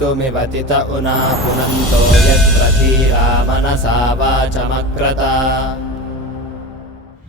मृत्युमिवतित उना पुनन्तो यत्र धीरा मनसा वाचमक्रत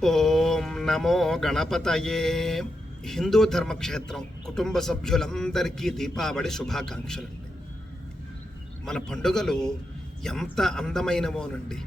ఓం నమో గణపతయే హిందూ ధర్మక్షేత్రం కుటుంబ సభ్యులందరికీ దీపావళి శుభాకాంక్షలండి మన పండుగలు ఎంత అందమైనవోనండి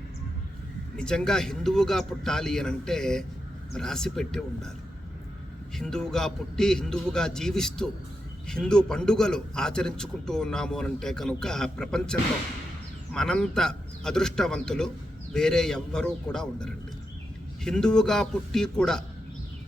నిజంగా హిందువుగా పుట్టాలి అని అంటే రాసి పెట్టి ఉండాలి హిందువుగా పుట్టి హిందువుగా జీవిస్తూ హిందూ పండుగలు ఆచరించుకుంటూ ఉన్నాము అంటే కనుక ప్రపంచంలో మనంత అదృష్టవంతులు వేరే ఎవ్వరూ కూడా ఉండరండి. హిందువుగా పుట్టి కూడా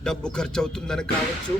డబ్బు ఖర్చు అవుతుందని కావచ్చు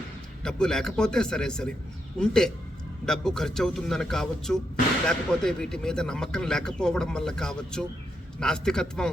డబ్బు లేకపోతే సరే సరే ఉంటే డబ్బు ఖర్చు అవుతుందని కావచ్చు లేకపోతే వీటి మీద నమ్మకం లేకపోవడం వల్ల కావచ్చు నాస్తికత్వం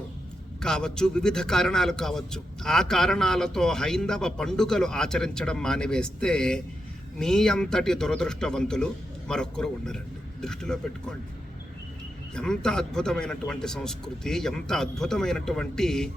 కావచ్చు వివిధ కారణాలు కావచ్చు ఆ కారణాలతో హైందవ పండుగలు ఆచరించడం మానివేస్తే మీ అంతటి దురదృష్టవంతులు మరొక్కరు ఉండరండి. దృష్టిలో పెట్టుకోండి. ఎంత అద్భుతమైనటువంటి సంస్కృతి ఎంత అద్భుతమైనటువంటి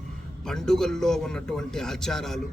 పండుగల్లో ఉన్నటువంటి ఆచారాలు.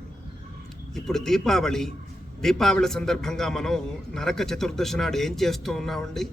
ఇప్పుడు దీపావళి దీపావళి సందర్భంగా మనం నరక చతుర్దశి నాడు ఏం చేస్తూ ఉన్నామండి?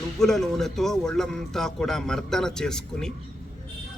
నువ్వుల నూనెతో ఒళ్ళంతా కూడా మర్దన చేసుకుని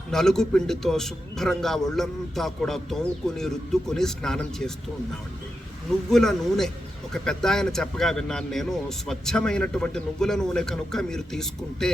నలుగు పిండితో శుభ్రంగా ఒళ్ళంతా కూడా తోముకుని రుద్దుకుని స్నానం చేస్తూ ఉన్నామండి. నువ్వుల నూనె ఒక పెద్ద ఆయన చెప్పగా విన్నాను నేను స్వచ్ఛమైనటువంటి నువ్వుల నూనె కనుక మీరు తీసుకుంటే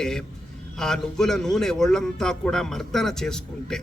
ఆ నువ్వుల నూనె ఒళ్ళంతా కూడా మర్దన చేసుకుంటే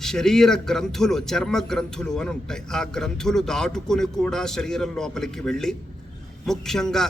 శరీర గ్రంథులు చర్మ గ్రంథులు అని ఉంటాయి. ఆ గ్రంథులు దాటుకుని కూడా శరీరం లోపలికి వెళ్ళి ముఖ్యంగా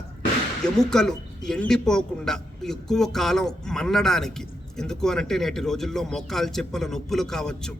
ఎముకలు ఎండిపోకుండా ఎక్కువ కాలం మన్నడానికి ఎందుకు అనంటే నేటి రోజుల్లో మోకాలు చెప్పుల నొప్పులు కావచ్చు.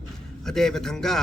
అదేవిధంగా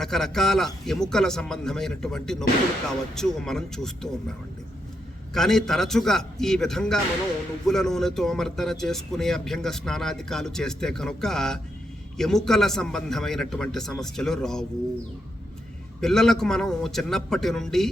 రకరకాల ఎముకల సంబంధమైనటువంటి నొప్పులు కావచ్చు మనం చూస్తూ ఉన్నామండి. కానీ తరచుగా ఈ విధంగా మనం నువ్వుల నూనెతో మర్దన చేసుకునే అభ్యంగ స్నానాధికాలు చేస్తే కనుక ఎముకల సంబంధమైనటువంటి సమస్యలు రావు. పిల్లలకు మనం చిన్నప్పటి నుండి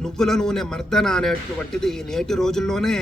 నువ్వుల నూనె మర్దన అనేటువంటిది నేటి రోజుల్లోనే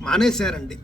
మానేశారండి.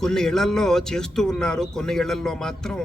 కొన్ని ఇళ్ళల్లో చేస్తూ ఉన్నారు కొన్ని ఇళ్ళల్లో మాత్రం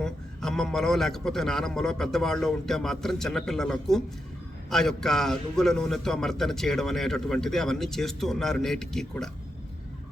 అమ్మమ్మలో లేకపోతే నానమ్మలో పెద్దవాళ్ళలో ఉంటే మాత్రం చిన్నపిల్లలకు ఆ యొక్క నువ్వుల నూనెతో మర్దన చేయడం అనేటటువంటిది అవన్నీ చేస్తూ ఉన్నారు నేటికి కూడా.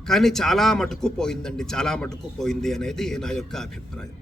కానీ చాలా మటుకు పోయిందండి చాలా మటుకు పోయింది అనేది నా యొక్క అభిప్రాయం.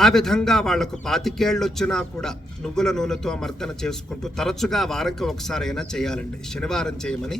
ఆ విధంగా వాళ్ళకు పాతికేళ్ళు వచ్చినా కూడా నువ్వుల నూనెతో మర్దన చేసుకుంటూ తరచుగా వారంకి ఒకసారైనా చేయాలండి. శనివారం చేయమని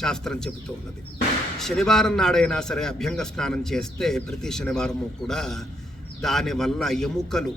శాస్త్రం చెబుతూ ఉన్నది. శనివారం నాడైనా సరే అభ్యంగ స్నానం చేస్తే ప్రతి శనివారము కూడా దానివల్ల ఎముకలు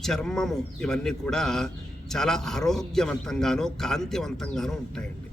చర్మము ఇవన్నీ కూడా చాలా ఆరోగ్యవంతంగాను కాంతివంతంగాను ఉంటాయండి.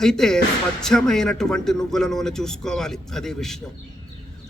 అయితే స్వచ్ఛమైనటువంటి నువ్వుల నూనె చూసుకోవాలి అదే విషయం.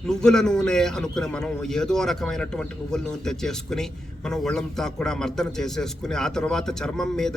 నువ్వుల నూనె అనుకుని మనం ఏదో రకమైనటువంటి నువ్వుల నూనె తెచ్చేసుకుని మనం ఒళ్ళంతా కూడా మర్దన చేసేసుకుని ఆ తర్వాత చర్మం మీద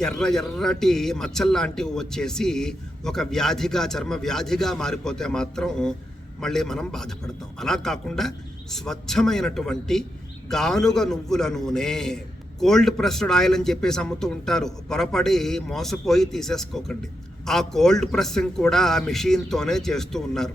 ఎర్ర ఎర్రటి మచ్చల్లాంటివి వచ్చేసి ఒక వ్యాధిగా చర్మ వ్యాధిగా మారిపోతే మాత్రం మళ్ళీ మనం బాధపడతాం. అలా కాకుండా స్వచ్ఛమైనటువంటి గానుగ నువ్వుల నూనె. కోల్డ్ ప్రెస్డ్ ఆయిల్ అని చెప్పేసి అమ్ముతూ ఉంటారు. పొరపడి మోసపోయి తీసేసుకోకండి. ఆ కోల్డ్ ప్రెస్సింగ్ కూడా మిషన్తోనే చేస్తూ ఉన్నారు.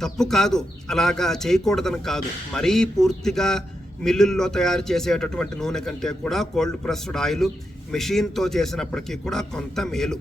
తప్పు కాదు. అలాగా చేయకూడదని కాదు. మరీ పూర్తిగా మిల్లుల్లో తయారు చేసేటటువంటి నూనె కంటే కూడా కోల్డ్ ప్రెస్డ్ ఆయిల్ మిషన్తో చేసినప్పటికీ కూడా కొంత మేలు.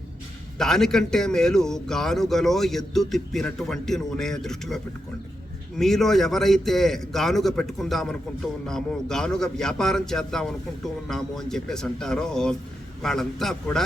దానికంటే మేలు గానుగలో ఎద్దు తిప్పినటువంటి నూనె దృష్టిలో పెట్టుకోండి. మీలో ఎవరైతే గానుగ పెట్టుకుందాం అనుకుంటూ ఉన్నామో గానుగ వ్యాపారం చేద్దాం అనుకుంటూ ఉన్నాము అని చెప్పేసి అంటారో వాళ్ళంతా కూడా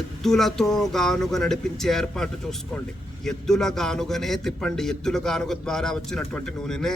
ఎద్దులతో గానుగ నడిపించే ఏర్పాటు చూసుకోండి. ఎద్దుల గానుగనే తిప్పండి. ఎద్దుల గానుగ ద్వారా వచ్చినటువంటి నూనెనే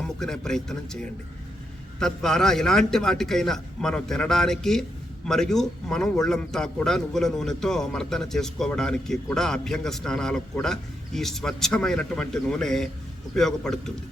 అమ్ముకునే ప్రయత్నం చేయండి. తద్వారా ఇలాంటి వాటికైనా మనం తినడానికి మరియు మనం ఒళ్ళంతా కూడా నువ్వుల నూనెతో మర్దన చేసుకోవడానికి కూడా అభ్యంగ స్నానాలకు కూడా ఈ స్వచ్ఛమైనటువంటి నూనె ఉపయోగపడుతుంది.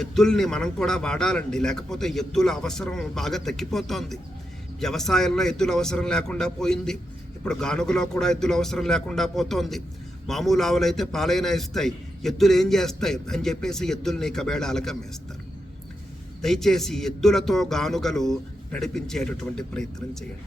ఎద్దుల్ని మనం కూడా వాడాలండి. లేకపోతే ఎద్దుల అవసరం బాగా తగ్గిపోతోంది. వ్యవసాయంలో ఎద్దుల అవసరం లేకుండా పోయింది. ఇప్పుడు గానుగలో కూడా ఎద్దుల అవసరం లేకుండా పోతోంది. మామూలు ఆవులైతే పాలైనా ఇస్తాయి. ఎద్దులు ఏం చేస్తాయి అని చెప్పేసి ఎద్దుల్ని కబేళ అలకమ్మేస్తారు దయచేసి ఎద్దులతో గానుగలు నడిపించేటటువంటి ప్రయత్నం చేయండి.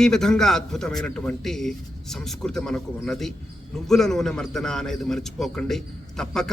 ఈ విధంగా అద్భుతమైనటువంటి సంస్కృతి మనకు ఉన్నది. నువ్వుల నూనె మర్దన అనేది మర్చిపోకండి. తప్పక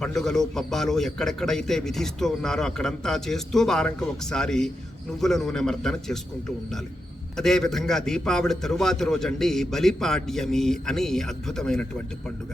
పండుగలు పబ్బాలు ఎక్కడెక్కడైతే విధిస్తూ ఉన్నారో అక్కడంతా చేస్తూ వారంకి ఒకసారి నువ్వుల నూనె మర్దన చేసుకుంటూ ఉండాలి. అదేవిధంగా దీపావళి తరువాతి రోజండి బలిపాడ్యమి అని అద్భుతమైనటువంటి పండుగ.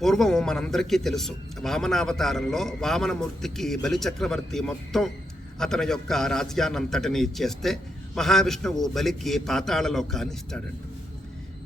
పూర్వం మనందరికీ తెలుసు వామనావతారంలో వామనమూర్తికి బలి చక్రవర్తి మొత్తం అతని యొక్క రాజ్యాన్నంతటిని ఇచ్చేస్తే మహావిష్ణువు బలికి పాతాళలోకాన్ని ఇస్తాడండి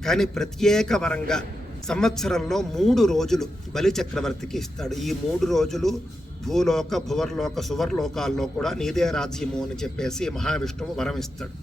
కానీ ప్రత్యేక వరంగా సంవత్సరంలో మూడు రోజులు బలి చక్రవర్తికి ఇస్తాడు. ఈ మూడు రోజులు భూలోక భువర్లోక సువర్లోకాల్లో కూడా నీదే రాజ్యము అని చెప్పేసి మహావిష్ణువు వరం ఇస్తాడు.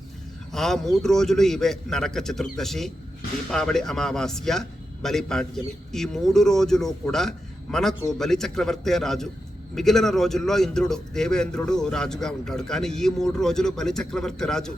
ఆ మూడు రోజులు ఇవే నరక చతుర్దశి దీపావళి అమావాస్య బలిపాడ్యమి. ఈ మూడు రోజులు కూడా మనకు బలి చక్రవర్తే రాజు. మిగిలిన రోజుల్లో ఇంద్రుడు దేవేంద్రుడు రాజుగా ఉంటాడు. కానీ ఈ మూడు రోజులు బలి చక్రవర్తి రాజు.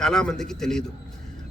చాలామందికి తెలియదు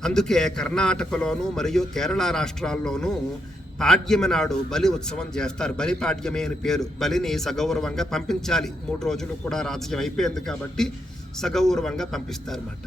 అందుకే కర్ణాటకలోను మరియు కేరళ రాష్ట్రాల్లోనూ పాడ్యమి నాడు బలి ఉత్సవం చేస్తారు. బలి పాడ్యమి అని పేరు. బలిని సగౌరవంగా పంపించాలి. మూడు రోజులు కూడా రాజ్యం అయిపోయింది కాబట్టి సగౌరవంగా పంపిస్తారన్నమాట.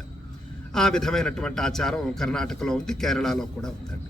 ఆ విధమైనటువంటి ఆచారం కర్ణాటకలో ఉంది కేరళలో కూడా ఉందండి.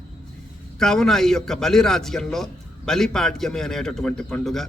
కావున ఈ యొక్క బలి రాజ్యంలో బలిపాడ్యమి అనేటటువంటి పండుగ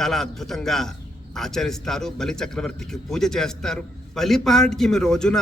చాలా అద్భుతంగా ఆచరిస్తారు. బలి చక్రవర్తికి పూజ చేస్తారు. బలిపాడ్యమి రోజున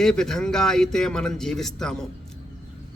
ఏ విధంగా అయితే మనం జీవిస్తామో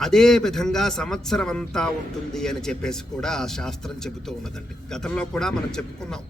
అదే విధంగా సంవత్సరం అంతా ఉంటుంది అని చెప్పేసి కూడా శాస్త్రం చెబుతూ ఉన్నదండి. గతంలో కూడా మనం చెప్పుకున్నాం.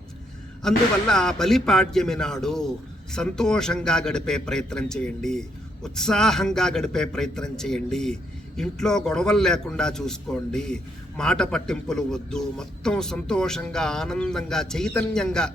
అందువల్ల బలిపాడ్యమి నాడు సంతోషంగా గడిపే ప్రయత్నం చేయండి ఉత్సాహంగా గడిపే ప్రయత్నం చేయండి ఇంట్లో గొడవలు లేకుండా చూసుకోండి మాట పట్టింపులు వద్దు మొత్తం సంతోషంగా ఆనందంగా చైతన్యంగా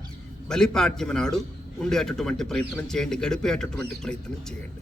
బలిపాడ్యమి నాడు ఉండేటటువంటి ప్రయత్నం చేయండి గడిపేటటువంటి ప్రయత్నం చేయండి.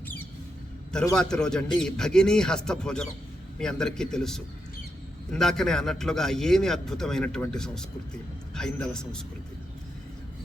తరువాత రోజండి భగినీ హస్త భోజనం మీ అందరికీ తెలుసు. ఇందాకనే అన్నట్లుగా ఏమి అద్భుతమైనటువంటి సంస్కృతి హైందవ సంస్కృతి.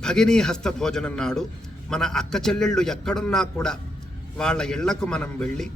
భగినీ హస్త భోజనం నాడు మన అక్క చెల్లెళ్ళు ఎక్కడున్నా కూడా వాళ్ళ ఇళ్ళకు మనం వెళ్ళి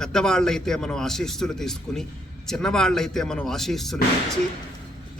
పెద్దవాళ్ళైతే మనం ఆశీస్సులు తీసుకుని చిన్నవాళ్ళైతే మనం ఆశీస్సులు ఇచ్చి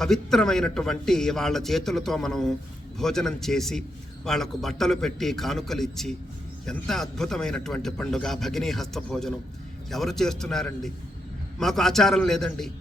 పవిత్రమైనటువంటి వాళ్ళ చేతులతో మనం భోజనం చేసి వాళ్ళకు బట్టలు పెట్టి కానుకలు ఇచ్చి ఎంత అద్భుతమైనటువంటి పండుగ భగినీ హస్త భోజనం. ఎవరు చేస్తున్నారండి? మాకు ఆచారం లేదండి.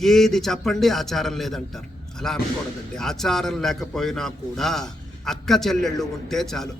ఏది చెప్పండి ఆచారం లేదంటారు. అలా అనకూడదండి ఆచారం లేకపోయినా కూడా అక్క చెల్లెళ్ళు ఉంటే చాలు.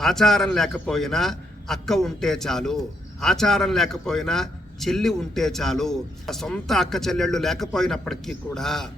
ఆచారం లేకపోయినా అక్క ఉంటే చాలు. ఆచారం లేకపోయినా చెల్లి ఉంటే చాలు. సొంత అక్క చెల్లెళ్ళు లేకపోయినప్పటికీ కూడా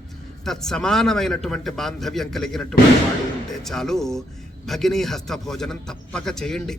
తత్సమానమైనటువంటి బాంధవ్యం కలిగినటువంటి వాడు ఉంటే చాలు. భగినీ హస్త భోజనం తప్పక చేయండి.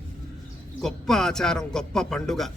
గొప్ప ఆచారం గొప్ప పండుగ.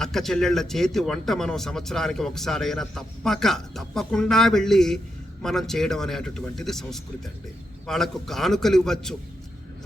అక్క చెల్లెళ్ళ చేతి వంట మనం సంవత్సరానికి ఒకసారైనా తప్పక తప్పకుండా వెళ్ళి మనం చేయడం అనేటటువంటిది సంస్కృతి అండి. వాళ్ళకు కానుకలు ఇవ్వచ్చు.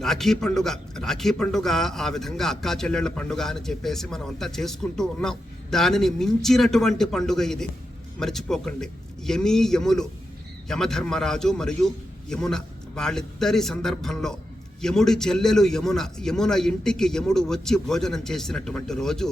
రాఖీ పండుగ రాఖీ పండుగ ఆ విధంగా అక్కా చెల్లెళ్ళ పండుగ అని చెప్పేసి మనం అంతా చేసుకుంటూ ఉన్నాం. దానిని మించినటువంటి పండుగ ఇది. మర్చిపోకండి. యమి యములు యమధర్మరాజు మరియు యమున వాళ్ళిద్దరి సందర్భంలో యముడి చెల్లెలు యమున యమున ఇంటికి యముడు వచ్చి భోజనం చేసినటువంటి రోజు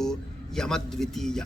యమద్వితీయ.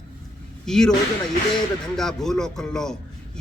ఈ రోజున ఇదే విధంగా భూలోకంలో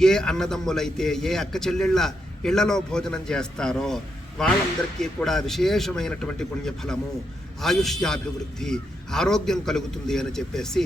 ఏ అన్నదమ్ములైతే ఏ అక్క చెల్లెళ్ళ ఇళ్ళలో భోజనం చేస్తారో వాళ్ళందరికీ కూడా విశేషమైనటువంటి పుణ్యఫలము ఆయుష్యాభివృద్ధి ఆరోగ్యం కలుగుతుంది అని చెప్పేసి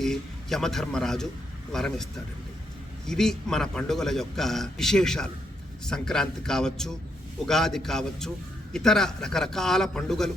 యమధర్మరాజు వరమిస్తాడండి. ఇవి మన పండుగల యొక్క విశేషాలు. సంక్రాంతి కావచ్చు ఉగాది కావచ్చు ఇతర రకరకాల పండుగలు.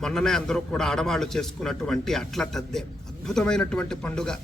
మొన్ననే అందరూ కూడా ఆడవాళ్ళు చేసుకున్నటువంటి అట్ల తద్దే. అద్భుతమైనటువంటి పండుగ.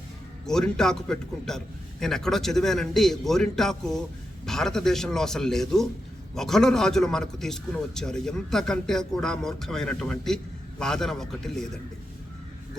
గోరింటాకు పెట్టుకుంటారు. నేను ఎక్కడో చదివానండి గోరింటాకు భారతదేశంలో అసలు లేదు. మొఘలు రాజులు మనకు తీసుకుని వచ్చారు. ఎంతకంటే కూడా మూర్ఖమైనటువంటి వాదన ఒకటి లేదండి.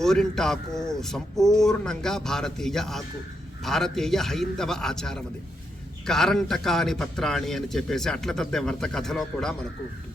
గోరింటాకు సంపూర్ణంగా భారతీయ ఆకు భారతీయ హైందవ ఆచారం అది కారంటకాని పత్రాణి అని చెప్పేసి అట్ల తద్దే వ్రత కథలో కూడా మనకు ఉంటుంది.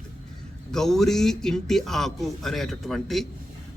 గౌరీ ఇంటి ఆకు అనేటటువంటి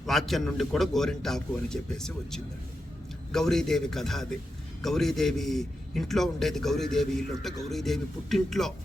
వాక్యం నుండి కూడా గోరింటాకు అని చెప్పేసి వచ్చిందండి గౌరీదేవి కథ అది. గౌరీదేవి ఇంట్లో ఉండేది గౌరీదేవి ఇల్లు ఉంటే గౌరీదేవి పుట్టింట్లో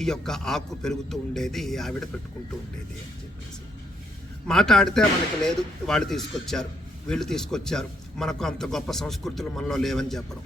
ఈ యొక్క ఆకు పెరుగుతూ ఉండేది ఆవిడ పెట్టుకుంటూ ఉండేది అని చెప్పేసి. మాట్లాడితే మనకి లేదు వాళ్ళు తీసుకొచ్చారు వీళ్ళు తీసుకొచ్చారు. మనకు అంత గొప్ప సంస్కృతులు మనలో లేవని చెప్పడం.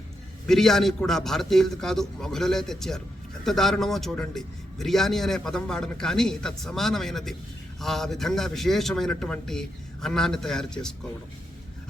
బిర్యానీ కూడా భారతీయులది కాదు మొఘలులే తెచ్చారు. ఎంత దారుణమో చూడండి. బిర్యానీ అనే పదం వాడను కానీ తత్సమానమైనది. ఆ విధంగా విశేషమైనటువంటి అన్నాన్ని తయారు చేసుకోవడం.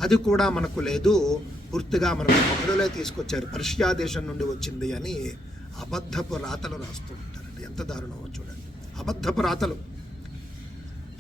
అది కూడా మనకు లేదు. పూర్తిగా మన మొదలే తీసుకొచ్చారు. పర్షియా దేశం నుండి వచ్చింది అని అబద్ధపు రాతలు రాస్తూ ఉంటారండి. ఎంత దారుణమో చూడండి. అబద్ధపు రాతలు.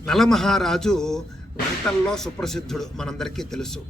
నలమహారాజు వంటల్లో సుప్రసిద్ధుడు మనందరికీ తెలుసు.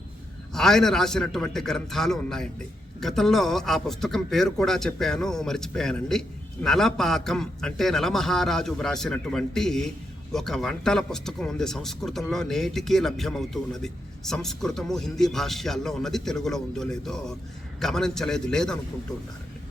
ఆయన రాసినటువంటి గ్రంథాలు ఉన్నాయండి. గతంలో ఆ పుస్తకం పేరు కూడా చెప్పాను మర్చిపోయానండి. నలపాకం అంటే నలమహారాజు వ్రాసినటువంటి ఒక వంటల పుస్తకం ఉంది. సంస్కృతంలో నేటికీ లభ్యమవుతూ ఉన్నది. సంస్కృతము హిందీ భాష్యాల్లో ఉన్నది తెలుగులో ఉందో లేదో గమనించలేదు లేదనుకుంటూ ఉన్నారండి.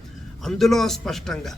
అందులో స్పష్టంగా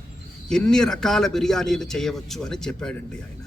ఎన్ని రకాల బిర్యానీలు చేయవచ్చు అని చెప్పాడండి ఆయన.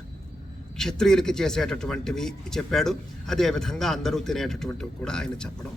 క్షత్రియులకి చేసేటటువంటివి చెప్పాడు. అదేవిధంగా అందరూ తినేటటువంటివి కూడా ఆయన చెప్పడం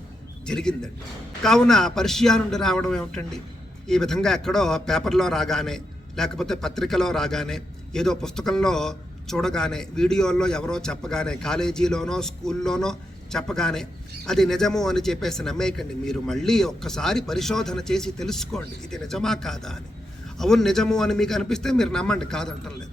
జరిగిందండి. కావున పర్షియా నుండి రావడం ఏమిటండి? ఈ విధంగా ఎక్కడో పేపర్లో రాగానే లేకపోతే పత్రికలో రాగానే ఏదో పుస్తకంలో చూడగానే వీడియోల్లో ఎవరో చెప్పగానే కాలేజీలోనో స్కూల్లోనో చెప్పగానే అది నిజము అని చెప్పేసి నమ్మేయకండి. మీరు మళ్ళీ ఒక్కసారి పరిశోధన చేసి తెలుసుకోండి. ఇది నిజమా కాదా అని. అవును నిజము అని మీకు అనిపిస్తే మీరు నమ్మండి. కాదంటం లేదు.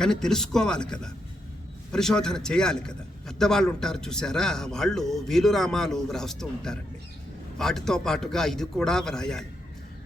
కానీ తెలుసుకోవాలి కదా. పరిశోధన చేయాలి కదా. పెద్దవాళ్ళు ఉంటారు చూసారా? వాళ్ళు వీలునామాలు వ్రాస్తూ ఉంటారండి. వాటితో పాటుగా ఇది కూడా వ్రాయాలి.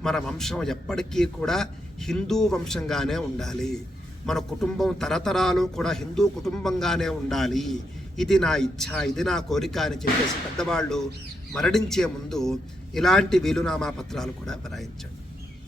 మన వంశం ఎప్పటికీ కూడా హిందూ వంశంగానే ఉండాలి. మన కుటుంబం తరతరాలు కూడా హిందూ కుటుంబంగానే ఉండాలి. ఇది నా ఇచ్ఛ ఇది నా కోరిక అని చెప్పేసి పెద్దవాళ్ళు మరణించే ముందు ఇలాంటి వీలునామా పత్రాలు కూడా వ్రాయించండి.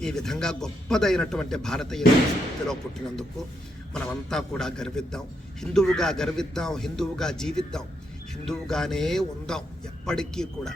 ఈ విధంగా గొప్పదైనటువంటి భారతీయ సంస్కృతిలో పుట్టినందుకు మనమంతా కూడా గర్విద్దాం. హిందువుగా గర్విద్దాం హిందువుగా జీవిద్దాం హిందువుగానే ఉందాం ఎప్పటికీ కూడా.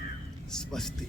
స్వస్తి.